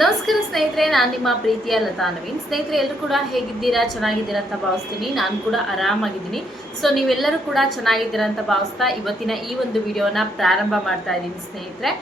ನಮಸ್ಕಾರ ಸ್ನೇಹಿತರೆ, ನಾನು ನಿಮ್ಮ ಪ್ರೀತಿಯ ಲತಾ ನವೀನ್. ಸ್ನೇಹಿತರೆ, ಎಲ್ಲರೂ ಕೂಡ ಹೇಗಿದ್ದೀರಾ? ಚೆನ್ನಾಗಿದ್ದೀರಾ ಅಂತ ಭಾವಿಸ್ತೀನಿ. ನಾನು ಕೂಡ ಆರಾಮಾಗಿದ್ದೀನಿ. ಸೊ ನೀವೆಲ್ಲರೂ ಕೂಡ ಚೆನ್ನಾಗಿದ್ದೀರಾ ಅಂತ ಭಾವಿಸ್ತಾ ಇವತ್ತಿನ ಈ ಒಂದು ವಿಡಿಯೋನ ಪ್ರಾರಂಭ ಮಾಡ್ತಾ ಇದ್ದೀನಿ ಸ್ನೇಹಿತರೆ.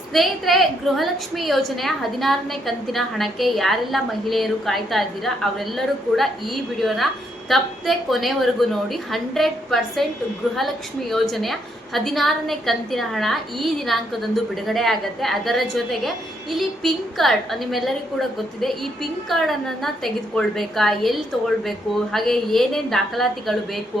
ಸ್ನೇಹಿತರೆ, ಗೃಹಲಕ್ಷ್ಮಿ ಯೋಜನೆಯ ಹದಿನಾರನೇ ಕಂತಿನ ಹಣಕ್ಕೆ ಯಾರೆಲ್ಲ ಮಹಿಳೆಯರು ಕಾಯ್ತಾ ಇದ್ದೀರಾ, ಅವರೆಲ್ಲರೂ ಕೂಡ ಈ ವಿಡಿಯೋನ ತಪ್ಪದೆ ಕೊನೆವರೆಗೂ ನೋಡಿ ಹಂಡ್ರೆಡ್ ಪರ್ಸೆಂಟ್ ಗೃಹಲಕ್ಷ್ಮಿ ಯೋಜನೆಯ ಹದಿನಾರನೇ ಕಂತಿನ ಹಣ ಈ ದಿನಾಂಕದಂದು ಬಿಡುಗಡೆ ಆಗುತ್ತೆ. ಅದರ ಜೊತೆಗೆ ಇಲ್ಲಿ ಪಿಂಕ್ ಕಾರ್ಡ್ ನಿಮ್ಮೆಲ್ಲರಿಗೂ ಕೂಡ ಗೊತ್ತಿದೆ, ಈ ಪಿಂಕ್ ಕಾರ್ಡ್ ಅನ್ನ ತೆಗೆದುಕೊಳ್ಬೇಕಾ, ಎಲ್ಲಿ ತಗೊಳ್ಬೇಕು, ಹಾಗೆ ಏನೇನು ದಾಖಲಾತಿಗಳು ಬೇಕು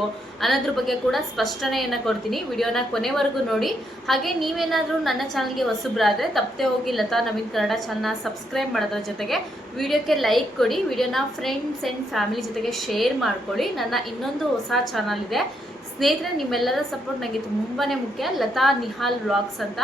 ಅನ್ನೋದ್ರ ಬಗ್ಗೆ ಕೂಡ ಸ್ಪಷ್ಟನೆಯನ್ನು ಕೊಡ್ತೀನಿ. ವಿಡಿಯೋನ ಕೊನೆವರೆಗೂ ನೋಡಿ. ಹಾಗೆ ನೀವೇನಾದರೂ ನನ್ನ ಚಾನಲ್ಗೆ ಹೊಸಬ್ರಾದ್ರೆ, ತಪ್ಪದೆ ಹೋಗಿ ಲತಾ ನವೀನ್ ಕನ್ನಡ ಚಾನಲ್ನ ಸಬ್ಸ್ಕ್ರೈಬ್ ಮಾಡೋದ್ರ ಜೊತೆಗೆ ವಿಡಿಯೋಕ್ಕೆ ಲೈಕ್ ಕೊಡಿ, ವಿಡಿಯೋನ ಫ್ರೆಂಡ್ಸ್ ಆ್ಯಂಡ್ ಫ್ಯಾಮಿಲಿ ಜೊತೆಗೆ ಶೇರ್ ಮಾಡ್ಕೊಳ್ಳಿ. ನನ್ನ ಇನ್ನೊಂದು ಹೊಸ ಚಾನಲ್ ಇದೆ. ಸ್ನೇಹಿತರೆ, ನಿಮ್ಮೆಲ್ಲರ ಸಪೋರ್ಟ್ ನನಗೆ ತುಂಬಾ ಮುಖ್ಯ. ಲತಾ ನಿಹಾಲ್ ವ್ಲಾಗ್ಸ್ ಅಂತ.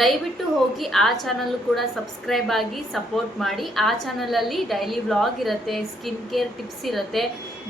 ದಯವಿಟ್ಟು ಹೋಗಿ ಆ ಚಾನಲ್ ಕೂಡ ಸಬ್ಸ್ಕ್ರೈಬ್ ಆಗಿ ಸಪೋರ್ಟ್ ಮಾಡಿ. ಆ ಚಾನಲಲ್ಲಿ ಡೈಲಿ ವ್ಲಾಗ್ ಇರುತ್ತೆ ಸ್ಕಿನ್ ಕೇರ್ ಟಿಪ್ಸ್ ಇರುತ್ತೆ.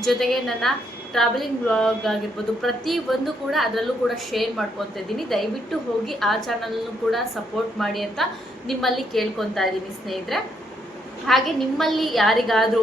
ಜೊತೆಗೆ ನನ್ನ ಟ್ರಾವೆಲಿಂಗ್ ವ್ಲಾಗ್ ಆಗಿರ್ಬೋದು, ಪ್ರತಿ ಒಂದು ಕೂಡ ಅದರಲ್ಲೂ ಕೂಡ ಶೇರ್ ಮಾಡ್ಕೊತಾ ಇದ್ದೀನಿ. ದಯವಿಟ್ಟು ಹೋಗಿ ಆ ಚಾನಲ್ನು ಕೂಡ ಸಪೋರ್ಟ್ ಮಾಡಿ ಅಂತ ನಿಮ್ಮಲ್ಲಿ ಕೇಳ್ಕೊತಾ ಇದ್ದೀನಿ ಸ್ನೇಹಿತರೆ. ಹಾಗೆ ನಿಮ್ಮಲ್ಲಿ ಯಾರಿಗಾದರೂ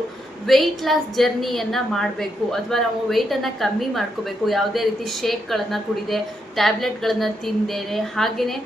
ವೆಯ್ಟ್ ಲಾಸ್ ಜರ್ನಿಯನ್ನು ಮಾಡಬೇಕು ಅಥವಾ ನಾವು ವೆಯ್ಟನ್ನು ಕಮ್ಮಿ ಮಾಡ್ಕೋಬೇಕು. ಯಾವುದೇ ರೀತಿ ಶೇಕ್ಗಳನ್ನು ಕುಡಿದೆ ಟ್ಯಾಬ್ಲೆಟ್ಗಳನ್ನು ತಿಂದೇನೆ ಹಾಗೆಯೇ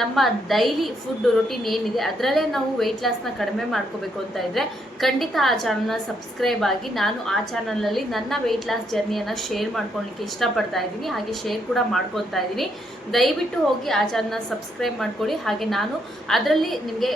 ನಮ್ಮ ಡೈಲಿ ಫುಡ್ ರೊಟೀನ್ ಏನಿದೆ, ಅದರಲ್ಲೇ ನಾವು ವೆಯ್ಟ್ ಲಾಸ್ನ ಕಡಿಮೆ ಮಾಡ್ಕೋಬೇಕು ಅಂತ ಇದ್ದರೆ ಖಂಡಿತ ಆ ಚಾನಲ್ನ ಸಬ್ಸ್ಕ್ರೈಬ್ ಆಗಿ ನಾನು ಆ ಚಾನಲ್ನಲ್ಲಿ ನನ್ನ ವೆಯ್ಟ್ ಲಾಸ್ ಜರ್ನಿಯನ್ನು ಶೇರ್ ಮಾಡ್ಕೊಳ್ಳಿಕ್ಕೆ ಇಷ್ಟಪಡ್ತಾ ಇದ್ದೀನಿ. ಹಾಗೆ ಶೇರ್ ಕೂಡ ಮಾಡ್ಕೊತಾ ಇದ್ದೀನಿ. ದಯವಿಟ್ಟು ಹೋಗಿ ಆ ಚಾನಲ್ನ ಸಬ್ಸ್ಕ್ರೈಬ್ ಮಾಡ್ಕೊಳ್ಳಿ. ಹಾಗೆ ನಾನು ಅದರಲ್ಲಿ ನಿಮಗೆ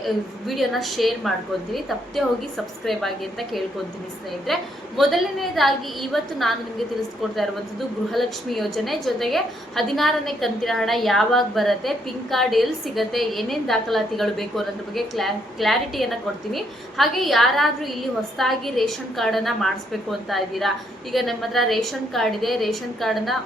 ವಿಡಿಯೋನ ಶೇರ್ ಮಾಡ್ಕೊತೀನಿ ತಪ್ಪದೆ ಹೋಗಿ ಸಬ್ಸ್ಕ್ರೈಬ್ ಆಗಿ ಅಂತ ಕೇಳ್ಕೊತೀನಿ ಸ್ನೇಹಿತರೆ ಮೊದಲನೇದಾಗಿ ಇವತ್ತು ನಾನು ನಿಮಗೆ ತಿಳಿಸ್ಕೊಡ್ತಾ ಇರುವಂಥದ್ದು ಗೃಹಲಕ್ಷ್ಮಿ ಯೋಜನೆ. ಜೊತೆಗೆ ಹದಿನಾರನೇ ಕಂತಿನ ಹಣ ಯಾವಾಗ ಬರುತ್ತೆ ಪಿಂಕ್ ಕಾರ್ಡ್ ಎಲ್ಲಿ ಸಿಗುತ್ತೆ, ಏನೇನು ದಾಖಲಾತಿಗಳು ಬೇಕು ಅನ್ನೋದ್ರ ಬಗ್ಗೆ ಕ್ಲಾ ಕ್ಲಾರಿಟಿಯನ್ನು ಕೊಡ್ತೀನಿ. ಹಾಗೆ ಯಾರಾದರೂ ಇಲ್ಲಿ ಹೊಸದಾಗಿ ರೇಷನ್ ಕಾರ್ಡನ್ನು ಮಾಡಿಸ್ಬೇಕು ಅಂತ ಇದ್ದೀರಾ? ಈಗ ನಮ್ಮ ಹತ್ರ ರೇಷನ್ ಕಾರ್ಡ್ ಇದೆ. ರೇಷನ್ ಕಾರ್ಡನ್ನು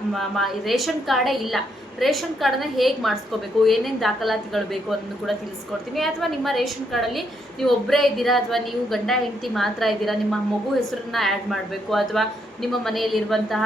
ರೇಷನ್ ಕಾರ್ಡೇ ಇಲ್ಲ. ರೇಷನ್ ಕಾರ್ಡನ್ನ ಹೇಗೆ ಮಾಡಿಸ್ಕೋಬೇಕು? ಏನೇನು ದಾಖಲಾತಿಗಳು ಬೇಕು ಅನ್ನೋದು ಕೂಡ ತಿಳಿಸ್ಕೊಡ್ತೀನಿ. ಅಥವಾ ನಿಮ್ಮ ರೇಷನ್ ಕಾರ್ಡಲ್ಲಿ ನೀವು ಒಬ್ಬರೇ ಇದ್ದೀರಾ? ಅಥವಾ ನೀವು ಗಂಡ, ಹೆಂಡತಿ ಮಾತ್ರ ಇದ್ದೀರಾ? ನಿಮ್ಮ ಮಗು ಹೆಸರನ್ನ ಆ್ಯಡ್ ಮಾಡಬೇಕು. ಅಥವಾ ನಿಮ್ಮ ಮನೆಯಲ್ಲಿರುವಂತಹ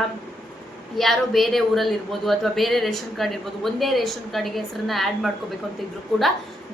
ಯಾರೋ ಬೇರೆ ಊರಲ್ಲಿ ಇರ್ಬೋದು ಅಥವಾ ಬೇರೆ ರೇಷನ್ ಕಾರ್ಡ್ ಇರ್ಬೋದು, ಒಂದೇ ರೇಷನ್ ಕಾರ್ಡಿಗೆ ಹೆಸರನ್ನ ಆ್ಯಡ್ ಮಾಡ್ಕೋಬೇಕು ಅಂತಿದ್ರು ಕೂಡ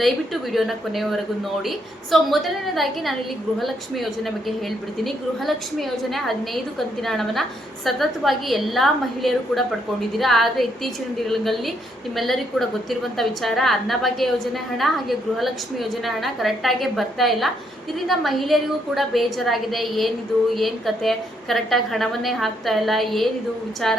ದಯವಿಟ್ಟು ವಿಡಿಯೋನ ಕೊನೆಯವರೆಗೂ ನೋಡಿ. ಸೊ ಮೊದಲನೇದಾಗಿ ನಾನಿಲ್ಲಿ ಗೃಹಲಕ್ಷ್ಮಿ ಯೋಜನೆ ಬಗ್ಗೆ ಹೇಳ್ಬಿಡ್ತೀನಿ. ಗೃಹಲಕ್ಷ್ಮಿ ಯೋಜನೆ ಹದಿನೈದು ಕಂತಿನ ಹಣವನ್ನು ಸತತವಾಗಿ ಎಲ್ಲ ಮಹಿಳೆಯರು ಕೂಡ ಪಡ್ಕೊಂಡಿದ್ದೀರಾ. ಆದರೆ ಇತ್ತೀಚಿನ ದಿನಗಳಲ್ಲಿ ನಿಮ್ಮೆಲ್ಲರಿಗೂ ಕೂಡ ಗೊತ್ತಿರುವಂಥ ವಿಚಾರ, ಅನ್ನಭಾಗ್ಯ ಯೋಜನೆ ಹಣ ಹಾಗೆ ಗೃಹಲಕ್ಷ್ಮಿ ಯೋಜನೆ ಹಣ ಕರೆಕ್ಟಾಗೇ ಬರ್ತಾ ಇಲ್ಲ. ಇದರಿಂದ ಮಹಿಳೆಯರಿಗೂ ಕೂಡ ಬೇಜಾರಾಗಿದೆ. ಏನಿದು, ಏನು ಕತೆ? ಕರೆಕ್ಟಾಗಿ ಹಣವನ್ನೇ ಹಾಕ್ತಾ ಇಲ್ಲ. ಏನಿದು ವಿಚಾರ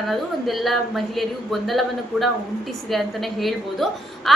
ಅನ್ನೋದು ಒಂದೆಲ್ಲ ಮಹಿಳೆಯರಿಗೂ ಗೊಂದಲವನ್ನು ಕೂಡ ಉಂಟಿಸಿದೆ ಅಂತಲೇ ಹೇಳ್ಬೋದು.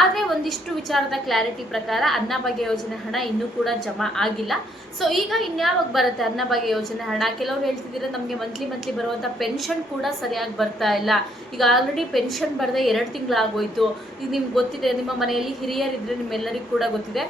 ಆದರೆ ಒಂದಿಷ್ಟು ವಿಚಾರದ ಕ್ಲಾರಿಟಿ ಪ್ರಕಾರ ಅನ್ನಭಾಗ್ಯ ಯೋಜನೆ ಹಣ ಇನ್ನೂ ಕೂಡ ಜಮಾ ಆಗಿಲ್ಲ. ಸೊ ಈಗ ಇನ್ಯಾವಾಗ ಬರುತ್ತೆ ಅನ್ನಭಾಗ್ಯ ಯೋಜನೆ ಹಣ? ಕೆಲವರು ಹೇಳ್ತಿದ್ದೀರಾ, ನಮಗೆ ಮಂತ್ಲಿ ಮಂತ್ಲಿ ಬರುವಂಥ ಪೆನ್ಷನ್ ಕೂಡ ಸರಿಯಾಗಿ ಬರ್ತಾ ಇಲ್ಲ. ಈಗ ಆಲ್ರೆಡಿ ಪೆನ್ಷನ್ ಬರದೆ ಎರಡು ತಿಂಗಳಾಗೋಯ್ತು. ಈಗ ನಿಮ್ಗೆ ಗೊತ್ತಿದೆ, ನಿಮ್ಮ ಮನೆಯಲ್ಲಿ ಹಿರಿಯರಿದ್ರೆ ನಿಮ್ಮೆಲ್ಲರಿಗೂ ಕೂಡ ಗೊತ್ತಿದೆ.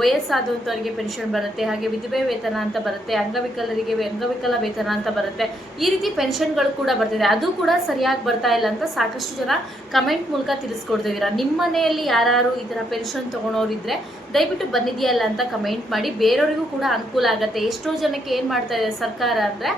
ವಯಸ್ಸಾದಂಥವ್ರಿಗೆ ಪೆನ್ಷನ್ ಬರುತ್ತೆ, ಹಾಗೆ ವಿಧವೆ ವೇತನ ಅಂತ ಬರುತ್ತೆ, ಅಂಗವಿಕಲರಿಗೆ ಅಂಗವಿಕಲ ವೇತನ ಅಂತ ಬರುತ್ತೆ. ಈ ರೀತಿ ಪೆನ್ಷನ್ಗಳು ಕೂಡ ಬರ್ತಿದೆ. ಅದು ಕೂಡ ಸರಿಯಾಗಿ ಬರ್ತಾ ಇಲ್ಲ ಅಂತ ಸಾಕಷ್ಟು ಜನ ಕಮೆಂಟ್ ಮೂಲಕ ತಿಳಿಸ್ಕೊಡ್ತಿದ್ದೀರಾ. ನಿಮ್ಮ ಮನೆಯಲ್ಲಿ ಯಾರು ಈ ಥರ ಪೆನ್ಷನ್ ತೊಗೊಳೋರಿದ್ರೆ ದಯವಿಟ್ಟು ಬಂದಿದೆಯಲ್ಲ ಅಂತ ಕಮೆಂಟ್ ಮಾಡಿ. ಬೇರೆಯವರಿಗೂ ಕೂಡ ಅನುಕೂಲ ಆಗುತ್ತೆ. ಎಷ್ಟೋ ಜನಕ್ಕೆ ಏನು ಮಾಡ್ತಾ ಇದೆ ಸರ್ಕಾರ ಅಂದರೆ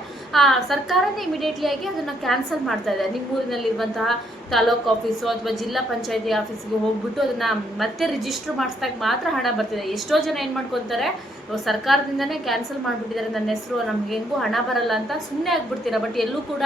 ಸರ್ಕಾರನೇ ಇಮಿಡಿಯೇಟ್ಲಿ ಆಗಿ ಅದನ್ನು ಕ್ಯಾನ್ಸಲ್ ಮಾಡ್ತಾ ಇದೆ. ನಿಮ್ಮ ಊರಿನಲ್ಲಿರುವಂತಹ ತಾಲೂಕು ಆಫೀಸು ಅಥವಾ ಜಿಲ್ಲಾ ಪಂಚಾಯತಿ ಆಫೀಸ್ಗೆ ಹೋಗ್ಬಿಟ್ಟು ಅದನ್ನ ಮತ್ತೆ ರಿಜಿಸ್ಟರ್ ಮಾಡಿಸ್ದಾಗ ಮಾತ್ರ ಹಣ ಬರ್ತಿದೆ. ಎಷ್ಟೋ ಜನ ಏನು ಮಾಡ್ಕೊತಾರೆ ಇವಾಗ ಸರ್ಕಾರದಿಂದನೇ ಕ್ಯಾನ್ಸಲ್ ಮಾಡಿಬಿಟ್ಟಿದ್ದಾರೆ. ನನ್ನ ಹೆಸರು, ನಮ್ಗೆ ಹೆಂಗೂ ಹಣ ಬರಲ್ಲ ಅಂತ ಸುಮ್ಮನೆ ಆಗ್ಬಿಡ್ತೀರಾ? ಬಟ್ ಎಲ್ಲೂ ಕೂಡ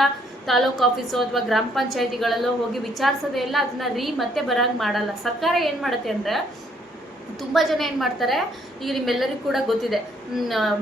ತಾಲೂಕು ಆಫೀಸು ಅಥವಾ ಗ್ರಾಮ ಪಂಚಾಯತಿಗಳಲ್ಲೋ ಹೋಗಿ ವಿಚಾರಿಸೋದೇ ಇಲ್ಲ. ಅದನ್ನ ರೀ ಮತ್ತೆ ಬರಂಗ್ ಮಾಡಲ್ಲ. ಸರ್ಕಾರ ಏನು ಮಾಡುತ್ತೆ ಅಂದರೆ ತುಂಬ ಜನ ಏನು ಮಾಡ್ತಾರೆ, ಈಗ ನಿಮ್ಮೆಲ್ಲರಿಗೂ ಕೂಡ ಗೊತ್ತಿದೆ.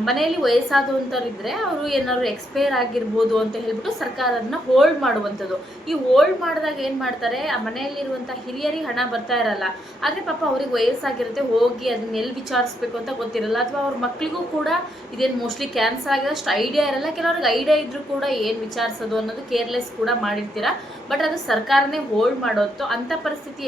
ಮನೆಯಲ್ಲಿ ವಯಸ್ಸಾದಂಥವ್ರಿದ್ರೆ ಅವರು ಏನಾದ್ರು ಎಕ್ಸ್ಪೈರ್ ಆಗಿರ್ಬೋದು ಅಂತ ಹೇಳ್ಬಿಟ್ಟು ಸರ್ಕಾರ ಅದನ್ನ ಹೋಲ್ಡ್ ಮಾಡುವಂಥದ್ದು. ಈ ಹೋಲ್ಡ್ ಮಾಡಿದಾಗ ಏನು ಮಾಡ್ತಾರೆ, ಆ ಮನೆಯಲ್ಲಿರುವಂಥ ಹಿರಿಯರಿಗೆ ಹಣ ಬರ್ತಾ ಇರಲ್ಲ. ಆದರೆ ಪಾಪ ಅವ್ರಿಗೆ ವಯಸ್ಸಾಗಿರುತ್ತೆ, ಹೋಗಿ ಅದನ್ನ ಎಲ್ಲಿ ವಿಚಾರಿಸ್ಬೇಕು ಅಂತ ಗೊತ್ತಿರಲ್ಲ. ಅಥವಾ ಅವ್ರ ಮಕ್ಕಳಿಗೂ ಕೂಡ ಇದೇನು ಮೋಸ್ಟ್ಲಿ ಕ್ಯಾನ್ಸರ್ ಆಗಿದೆ ಅಷ್ಟು ಐಡಿಯಾ ಇರಲ್ಲ. ಕೆಲವ್ರಿಗೆ ಐಡಿಯಾ ಇದ್ರೂ ಕೂಡ ಏನು ವಿಚಾರಿಸೋದು ಅನ್ನೋದು ಕೇರ್ಲೆಸ್ ಕೂಡ ಮಾಡಿರ್ತೀರಾ. ಬಟ್ ಅದು ಸರ್ಕಾರನೇ ಹೋಲ್ಡ್ ಮಾಡೋದು. ಅಂಥ ಪರಿಸ್ಥಿತಿ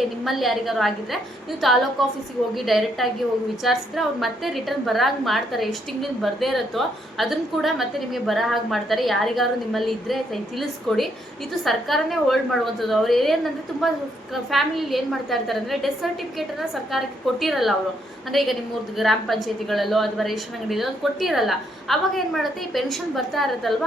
ನಿಮ್ಮಲ್ಲಿ ಯಾರಿಗಾರು ಆಗಿದ್ರೆ, ನೀವು ತಾಲೂಕು ಆಫೀಸಿಗೆ ಹೋಗಿ ಡೈರೆಕ್ಟ್ ಆಗಿ ಹೋಗಿ ವಿಚಾರಿಸಿದ್ರೆ ಅವ್ರು ಮತ್ತೆ ರಿಟರ್ನ್ ಬರಾಗ್ ಮಾಡ್ತಾರೆ. ಎಷ್ಟು ತಿಂಗಳಿಂದ ಬರದೇ ಇರುತ್ತೋ ಅದನ್ನ ಕೂಡ ಮತ್ತೆ ನಿಮಗೆ ಬರ ಹಾಗೆ ಮಾಡ್ತಾರೆ. ಯಾರಿಗಾರು ನಿಮ್ಮಲ್ಲಿ ಇದ್ರೆ ತ- ತಿಳಿಸ್ಕೊಡಿ. ಇದು ಸರ್ಕಾರನೇ ಹೋಲ್ಡ್ ಮಾಡುವಂಥದ್ದು. ಅವ್ರು ಏನಂದ್ರೆ ತುಂಬಾ ಫ್ಯಾಮಿಲಿ ಏನು ಮಾಡ್ತಾ ಇರ್ತಾರೆ ಅಂದ್ರೆ ಡೆತ್ ಸರ್ಟಿಫಿಕೇಟನ್ನು ಸರ್ಕಾರಕ್ಕೆ ಕೊಟ್ಟಿರಲ್ಲ ಅವರು. ಅಂದ್ರೆ ಈಗ ನಿಮ್ಮೂರ್ದು ಗ್ರಾಮ ಪಂಚಾಯತಿಗಳಲ್ಲೋ ಅಥವಾ ರೇಷನ್ ಅಂಗಡಿಯಲ್ಲೋ ಅದು ಕೊಟ್ಟಿರಲ್ಲ. ಅವಾಗ ಏನು ಮಾಡುತ್ತೆ? ಈ ಪೆನ್ಷನ್ ಬರ್ತಾ ಇರುತ್ತಲ್ವ?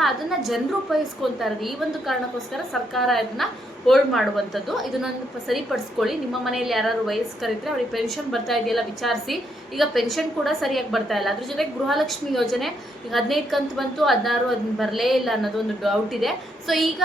ಅದನ್ನ ಜನರು ಉಪಯೋಗಿಸ್ಕೊತಾ ಇರೋದು. ಈ ಒಂದು ಕಾರಣಕ್ಕೋಸ್ಕರ ಸರ್ಕಾರ ಇದನ್ನ ಹೋಲ್ಡ್ ಮಾಡುವಂಥದ್ದು. ಇದನ್ನೊಂದು ಸರಿಪಡಿಸ್ಕೊಳ್ಳಿ. ನಿಮ್ಮ ಮನೆಯಲ್ಲಿ ಯಾರು ವಯಸ್ಕರಿದ್ರೆ ಅವ್ರಿಗೆ ಪೆನ್ಷನ್ ಬರ್ತಾ ಇದೆಯಲ್ಲ ವಿಚಾರಿಸಿ. ಈಗ ಪೆನ್ಷನ್ ಕೂಡ ಸರಿಯಾಗಿ ಬರ್ತಾ ಇಲ್ಲ. ಅದ್ರ ಜೊತೆ ಗೃಹಲಕ್ಷ್ಮಿ ಯೋಜನೆ ಈಗ ಹದಿನೈದು ಕಂತು ಬಂತು, ಹದಿನಾರು ಅದನ್ನ ಬರಲೇ ಇಲ್ಲ ಅನ್ನೋದೊಂದು ಡೌಟ್ ಇದೆ. ಸೊ ಈಗ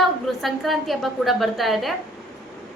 ಸಂಕ್ರಾಂತಿ ಹಬ್ಬ ಕೂಡ ಬರ್ತಾ ಇದೆ.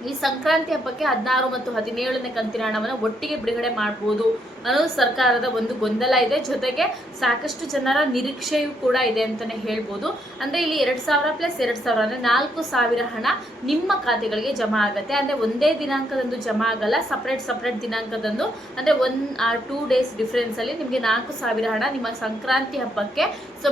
ಈ ಸಂಕ್ರಾಂತಿ ಹಬ್ಬಕ್ಕೆ ಹದಿನಾರು ಮತ್ತು ಹದಿನೇಳನೇ ಕಂತಿನ ಹಣವನ್ನು ಒಟ್ಟಿಗೆ ಬಿಡುಗಡೆ ಮಾಡಬಹುದು ಅನ್ನೋದು ಸರ್ಕಾರದ ಒಂದು ಗೊಂದಲ ಇದೆ. ಜೊತೆಗೆ ಸಾಕಷ್ಟು ಜನರ ನಿರೀಕ್ಷೆಯೂ ಕೂಡ ಇದೆ ಅಂತಾನೆ ಹೇಳ್ಬೋದು. ಅಂದ್ರೆ ಇಲ್ಲಿ ಎರಡ್ ಸಾವಿರ ಪ್ಲಸ್ ಎರಡ್ ಸಾವಿರ ಅಂದ್ರೆ ನಾಲ್ಕು ಸಾವಿರ ಹಣ ನಿಮ್ಮ ಖಾತೆಗಳಿಗೆ ಜಮಾ ಆಗುತ್ತೆ. ಅಂದ್ರೆ ಒಂದೇ ದಿನಾಂಕದಂದು ಜಮಾ ಆಗಲ್ಲ ಸಪ್ರೇಟ್ ಸಪ್ರೇಟ್ ದಿನಾಂಕದಂದು. ಅಂದ್ರೆ one or two days difference ಅಲ್ಲಿ ನಿಮಗೆ ನಾಲ್ಕು ಸಾವಿರ ಹಣ ನಿಮ್ಮ ಸಂಕ್ರಾಂತಿ ಹಬ್ಬಕ್ಕೆ ಸೊ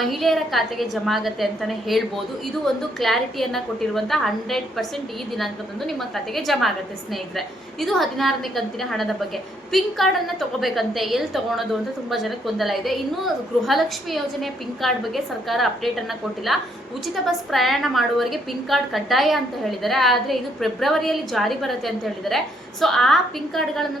ಮಹಿಳೆಯರ ಖಾತೆಗೆ ಜಮಾ ಆಗುತ್ತೆ ಅಂತಾನೆ ಹೇಳ್ಬೋದು. ಇದು ಒಂದು ಕ್ಲಾರಿಟಿಯನ್ನ ಕೊಟ್ಟಿರುವಂತಹ ಹಂಡ್ರೆಡ್ ಪರ್ಸೆಂಟ್ ಈ ದಿನಾಂಕದಂದು ನಿಮ್ಮ ಖಾತೆಗೆ ಜಮಾ ಆಗುತ್ತೆ ಸ್ನೇಹಿತರೆ. ಇದು ಹದಿನಾರನೇ ಕಂತಿನ ಹಣದ ಬಗ್ಗೆ. ಪಿಂಕ್ ಕಾರ್ಡ್ ಅನ್ನ ತಗೋಬೇಕಂತೆ ಎಲ್ಲಿ ತಗೊಳೋದು ಅಂತ ತುಂಬಾ ಜನಕ್ಕೆ ಗೊಂದಲ ಇದೆ. ಇನ್ನು ಗೃಹಲಕ್ಷ್ಮಿ ಯೋಜನೆ ಪಿಂಕ್ ಕಾರ್ಡ್ ಬಗ್ಗೆ ಸರ್ಕಾರ ಅಪ್ಡೇಟ್ ಅನ್ನ ಕೊಟ್ಟಿಲ್ಲ. ಉಚಿತ ಬಸ್ ಪ್ರಯಾಣ ಮಾಡುವವರಿಗೆ ಪಿಂಕ್ ಕಾರ್ಡ್ ಕಡ್ಡಾಯ ಅಂತ ಹೇಳಿದ್ದಾರೆ. ಆದ್ರೆ ಇದು ಫೆಬ್ರವರಿಯಲ್ಲಿ ಜಾರಿ ಬರುತ್ತೆ ಅಂತ ಹೇಳಿದ್ದಾರೆ. ಸೊ ಆ ಪಿಂಕ್ ಕಾರ್ಡ್ಗಳನ್ನು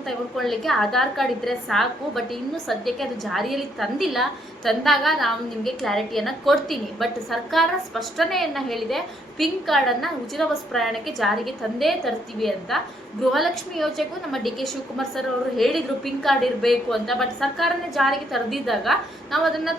ತೆಗೆದುಕೊಳ್ಳಲಿಕ್ಕೆ ಆಧಾರ್ ಕಾರ್ಡ್ ಇದ್ರೆ ಸಾಕು ಬಟ್ ಇನ್ನು ಸದ್ಯಕ್ಕೆ ಅದು ಜಾರಿಯಲ್ಲಿ ತಂದಿಲ್ಲ. ತಂದಾಗ ನಾವು ನಿಮಗೆ ಕ್ಲಾರಿಟಿಯನ್ನು ಕೊಡ್ತೀನಿ. ಬಟ್ ಸರ್ಕಾರ ಸ್ಪಷ್ಟನೆಯನ್ನ ಹೇಳಿದೆ ಪಿಂಕ್ ಕಾರ್ಡ್ ಅನ್ನ ಉಚಿತ ಬಸ್ ಪ್ರಯಾಣಕ್ಕೆ ಜಾರಿಗೆ ತಂದೇ ತರ್ತೀವಿ ಅಂತ. ಗೃಹಲಕ್ಷ್ಮಿ ಯೋಜನೆಗೂ ನಮ್ಮ ಡಿ ಕೆ ಶಿವಕುಮಾರ್ ಸರ್ ಅವರು ಹೇಳಿದ್ರು ಪಿಂಕ್ ಕಾರ್ಡ್ ಇರಬೇಕು ಅಂತ ಬಟ್ ಸರ್ಕಾರನೇ ಜಾರಿಗೆ ತರದಿದ್ದಾಗ ನಾವು ಅದನ್ನ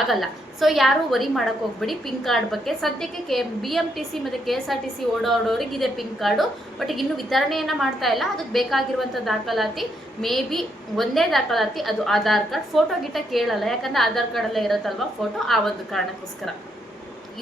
ಆಗಲ್ಲ ಸೊ ಯಾರು ವರಿ ಮಾಡಕ್ ಹೋಗ್ಬೇಡಿ. ಪಿಂಕ್ ಕಾರ್ಡ್ ಬಗ್ಗೆ ಸದ್ಯಕ್ಕೆ K B M T C ಮತ್ತೆ K S R T C ಓಡಾಡೋರಿಗೆ ಇದೆ ಪಿಂಕ್ ಕಾರ್ಡು ಬಟ್ ಇನ್ನು ವಿತರಣೆಯನ್ನ ಮಾಡ್ತಾ ಇಲ್ಲ. ಅದಕ್ಕೆ ಬೇಕಾಗಿರುವಂತ ದಾಖಲಾತಿ ಮೇ ಬಿ ಒಂದೇ ದಾಖಲಾತಿ, ಅದು ಆಧಾರ್ ಕಾರ್ಡ್ ಫೋಟೋ ಗಿಟ ಕೇಳಲ್ಲ. ಯಾಕಂದ್ರೆ ಆಧಾರ್ ಕಾರ್ಡ್ ಎಲ್ಲ ಇರುತ್ತಲ್ವಾ ಫೋಟೋ ಆ ಒಂದು ಕಾರಣಕ್ಕೋಸ್ಕರ.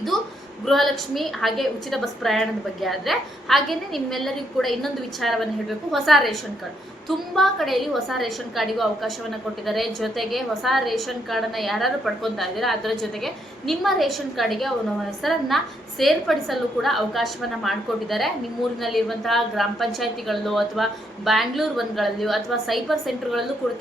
ಇದು ಗೃಹಲಕ್ಷ್ಮಿ ಹಾಗೆ ಉಚಿತ ಬಸ್ ಪ್ರಯಾಣದ ಬಗ್ಗೆ ಆದ್ರೆ ಹಾಗೇನೆ ನಿಮ್ಮೆಲ್ಲರಿಗೂ ಕೂಡ ಇನ್ನೊಂದು ವಿಚಾರವನ್ನು ಹೇಳಬೇಕು. ಹೊಸ ರೇಷನ್ ಕಾರ್ಡ್. ತುಂಬಾ ಕಡೆಯಲ್ಲಿ ಹೊಸ ರೇಷನ್ ಕಾರ್ಡಿಗೂ ಅವಕಾಶವನ್ನ ಕೊಟ್ಟಿದ್ದಾರೆ. ಜೊತೆಗೆ ಹೊಸ ರೇಷನ್ ಕಾರ್ಡ್ ಅನ್ನ ಯಾರು ಪಡ್ಕೊತಾ ಇದ್ದೀರಾ, ಅದರ ಜೊತೆಗೆ ನಿಮ್ಮ ರೇಷನ್ ಕಾರ್ಡಿಗೆ ಅವನ ಹೆಸರನ್ನ ಸೇರ್ಪಡಿಸಲು ಕೂಡ ಅವಕಾಶವನ್ನ ಮಾಡಿಕೊಟ್ಟಿದ್ದಾರೆ. ನಿಮ್ಮೂರಿನಲ್ಲಿರುವಂತಹ ಗ್ರಾಮ ಪಂಚಾಯತಿಗಳಲ್ಲೋ ಅಥವಾ ಬ್ಯಾಂಗ್ಳೂರ್ ಒಂದ್ಗಳಲ್ಲಿಯೋ ಅಥವಾ ಸೈಬರ್ ಸೆಂಟರ್ಗಳಲ್ಲೂ ಕೂಡ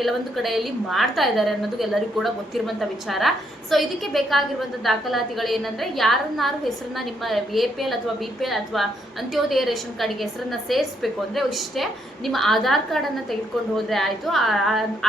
ಕೆಲವೊಂದು ಕಡೆಯಲ್ಲಿ ಮಾಡ್ತಾ ಇದ್ದಾರೆ ಅನ್ನೋದು ಎಲ್ಲರಿಗೂ ಕೂಡ ಗೊತ್ತಿರುವಂಥ ವಿಚಾರ. ಸೊ ಇದಕ್ಕೆ ಬೇಕಾಗಿರುವಂಥ ದಾಖಲಾತಿಗಳು ಏನಂದ್ರೆ ಯಾರನ್ನಾರು ಹೆಸರನ್ನ ನಿಮ್ಮ ಎ ಪಿ ಎಲ್ ಅಥವಾ ಬಿ ಪಿ ಎಲ್ ಅಥವಾ ಅಂತ್ಯೋದಯ ರೇಷನ್ ಕಾರ್ಡಿಗೆ ಹೆಸರನ್ನ ಸೇರಿಸಬೇಕು ಅಂದ್ರೆ ಇಷ್ಟೇ ನಿಮ್ಮ ಆಧಾರ್ ಕಾರ್ಡನ್ನು ತೆಗೆದುಕೊಂಡು ಹೋದ್ರೆ ಆಯ್ತು.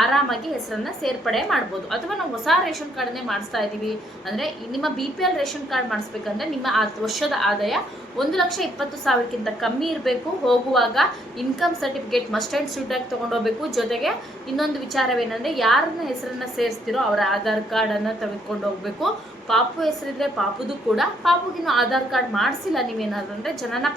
ಆರಾಮಾಗಿ ಹೆಸರನ್ನ ಸೇರ್ಪಡೆ ಮಾಡ್ಬೋದು. ಅಥವಾ ನಾವು ಹೊಸ ರೇಷನ್ ಕಾರ್ಡನ್ನೇ ಮಾಡಿಸ್ತಾ ಇದ್ದೀವಿ ಅಂದ್ರೆ ನಿಮ್ಮ B P L ration card ಮಾಡಿಸ್ಬೇಕಂದ್ರೆ ನಿಮ್ಮ ಆ ವರ್ಷದ ಆದಾಯ ಒಂದು ಲಕ್ಷ ಇಪ್ಪತ್ತು ಸಾವಿರಕ್ಕಿಂತ ಕಮ್ಮಿ ಇರಬೇಕು. ಹೋಗುವಾಗ income certificate must and should ಆಗಿ ತಗೊಂಡೋಗ್ಬೇಕು ಜೊತೆಗೆ ಇನ್ನೊಂದು ವಿಚಾರವೇನಂದ್ರೆ ಯಾರನ್ನ ಹೆಸರನ್ನ ಸೇರಿಸ್ತಿರೋ ಅವರ ಆಧಾರ್ ಕಾರ್ಡ್ ಅನ್ನ ತೆಗೆದುಕೊಂಡು ಹೋಗ್ಬೇಕು. ಪಾಪು ಹೆಸರಿದ್ರೆ ಪಾಪುದು ಕೂಡ. ಪಾಪುಗಿನ್ನು ಆಧಾರ್ ಕಾರ್ಡ್ ಮಾಡಿಸಿಲ್ಲ ನೀವೇನಾದ್ರು ಅಂದ್ರೆ ಜನನ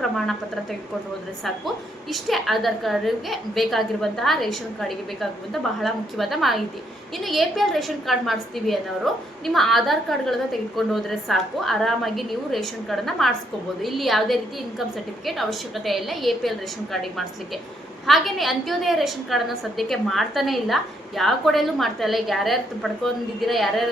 ಪ್ರಮಾಣ ಪತ್ರ ತೆಗೆದುಕೊಂಡು ಹೋದರೆ ಸಾಕು. ಇಷ್ಟೇ ಆಧಾರ್ ಕಾರ್ಡ್ಗೆ ಬೇಕಾಗಿರುವಂತಹ ರೇಷನ್ ಕಾರ್ಡಿಗೆ ಬೇಕಾಗಿರುವಂಥ ಬಹಳ ಮುಖ್ಯವಾದ ಮಾಹಿತಿ. ಇನ್ನು A P L ration card ಮಾಡಿಸ್ತೀವಿ ಅನ್ನೋರು, ನಿಮ್ಮ ಆಧಾರ್ ಕಾರ್ಡ್ಗಳನ್ನು ತೆಗೆದುಕೊಂಡು ಹೋದರೆ ಸಾಕು. ಆರಾಮಾಗಿ ನೀವು ರೇಷನ್ ಕಾರ್ಡನ್ನು ಮಾಡಿಸ್ಕೋಬಹುದು ಇಲ್ಲಿ ಯಾವುದೇ ರೀತಿ ಇನ್ಕಮ್ ಸರ್ಟಿಫಿಕೇಟ್ ಅವಶ್ಯಕತೆ ಇಲ್ಲ ಎ ಪಿ ಎಲ್ ರೇಷನ್ ಕಾರ್ಡಿಗೆ ಮಾಡಿಸ್ಲಿಕ್ಕೆ. ಹಾಗೇನೆ ಅಂತ್ಯೋದಯ ರೇಷನ್ ಕಾರ್ಡನ್ನು ಸದ್ಯಕ್ಕೆ ಮಾಡ್ತಾನೆ ಇಲ್ಲ. ಯಾವ ಕಡೆಯಲ್ಲೂ ಮಾಡ್ತಾ ಇಲ್ಲ. ಈಗ ಯಾರ್ಯಾರು ಪಡ್ಕೊಂಡಿದ್ದೀರಾ, ಯಾರ್ಯಾರ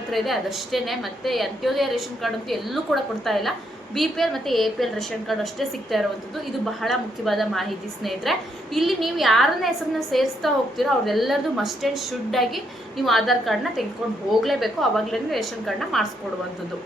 ಹತ್ರ ಇದೆ ಅದಷ್ಟೇನೆ. ಮತ್ತೆ ಅಂತ್ಯೋದಯ ರೇಷನ್ ಕಾರ್ಡ್ ಅಂತೂ ಎಲ್ಲೂ ಕೂಡ ಕೊಡ್ತಾ ಇಲ್ಲ. ಬಿ ಪಿ ಎಲ್ ಮತ್ತೆ A P L ration card ಅಷ್ಟೇ ಸಿಗ್ತಾ ಇರುವಂಥದ್ದು. ಇದು ಬಹಳ ಮುಖ್ಯವಾದ ಮಾಹಿತಿ ಸ್ನೇಹಿತರೆ. ಇಲ್ಲಿ ನೀವು ಯಾರನ್ನ ಹೆಸರನ್ನ ಸೇರಿಸ್ತಾ ಹೋಗ್ತೀರೋ ಅವ್ರೆಲ್ಲರದು ಮಸ್ಟ್ ಆ್ಯಂಡ್ ಶುಡ್ ಆಗಿ ನೀವು ಆಧಾರ್ ಕಾರ್ಡ್ನ ತೆಗೆದುಕೊಂಡು ಹೋಗಲೇಬೇಕು. ಅವಾಗಲೇ ರೇಷನ್ ಕಾರ್ಡ್ನ ಮಾಡಿಸ್ಕೊಡುವಂಥದ್ದು.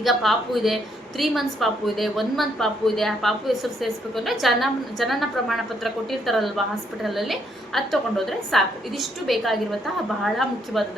ಈಗ ಪಾಪು ಇದೆ ತ್ರೀ ಮಂತ್ಸ್ ಪಾಪು ಇದೆ ಒನ್ ಮಂತ್ ಪಾಪು ಇದೆ, ಆ ಪಾಪು ಹೆಸರು ಸೇರಿಸ್ಬೇಕು ಅಂದರೆ ಜನ ಜನನ ಪ್ರಮಾಣ ಪತ್ರ ಕೊಟ್ಟಿರ್ತಾರಲ್ವಾ ಹಾಸ್ಪಿಟಲಲ್ಲಿ ಅದು ತೊಗೊಂಡೋದ್ರೆ ಸಾಕು. ಇದಿಷ್ಟು ಬೇಕಾಗಿರುವಂತಹ ಬಹಳ ಮುಖ್ಯವಾದ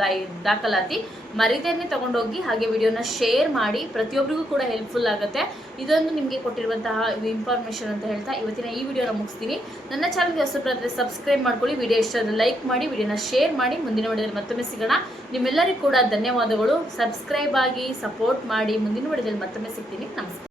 ದಾಖಲಾತಿ. ಮರಿದೇನೆ ತೊಗೊಂಡೋಗಿ ಹಾಗೆ ವಿಡಿಯೋನ ಶೇರ್ ಮಾಡಿ ಪ್ರತಿಯೊಬ್ಬರಿಗೂ ಕೂಡ ಹೆಲ್ಪ್ಫುಲ್ ಆಗುತ್ತೆ. ಇದೊಂದು ನಿಮಗೆ ಕೊಟ್ಟಿರುವಂತಹ ಇನ್ಫಾರ್ಮೇಷನ್ ಅಂತ ಹೇಳ್ತಾ ಇವತ್ತಿನ ಈ ವಿಡಿಯೋನ ಮುಗಿಸ್ತೀನಿ. ನನ್ನ ಚಾನಲ್ಗೆ ಹೊಸಬ್ರಾದ್ರೆ ಸಬ್ಸ್ಕ್ರೈಬ್ ಮಾಡ್ಕೊಳ್ಳಿ, ವಿಡಿಯೋ ಇಷ್ಟ ಲೈಕ್ ಮಾಡಿ, ವಿಡಿಯೋನ ಶೇರ್ ಮಾಡಿ, ಮುಂದಿನ ವಿಡಿಯೋದಲ್ಲಿ ಮತ್ತೊಮ್ಮೆ ಸಿಗೋಣ. ನಿಮ್ಮೆಲ್ಲರಿಗೂ ಕೂಡ ಧನ್ಯವಾದಗಳು. ಸಬ್ಸ್ಕ್ರೈಬ್ ಆಗಿ ಸಪೋರ್ಟ್ ಮಾಡಿ, ಮುಂದಿನ ವಿಡಿಯೋದಲ್ಲಿ ಮತ್ತೊಮ್ಮೆ ಸಿಗ್ತೀನಿ. ನಮಸ್ಕಾರ